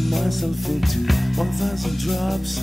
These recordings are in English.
myself into 1,000 drops.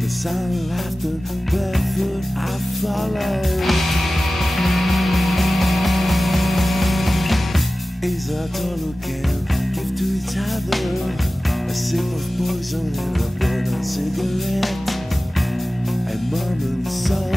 The sound of laughter, barefoot, I follow. Is that all who can give to each other a sip of poison and a burning cigarette? A moment so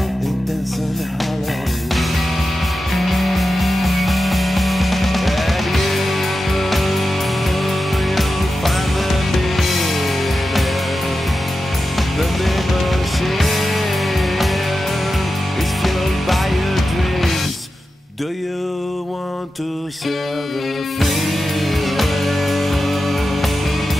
Do you want to share the feeling?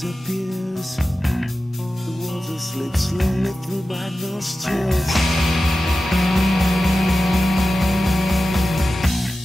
Disappears. The water slips slowly through my nostrils.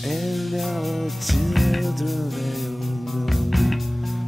And our children, all know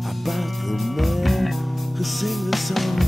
about the man who sing the song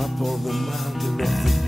up on the mountain of the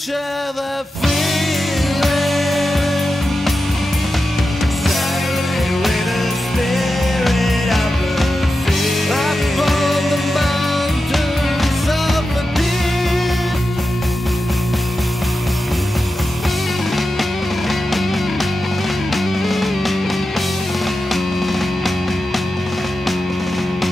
share the?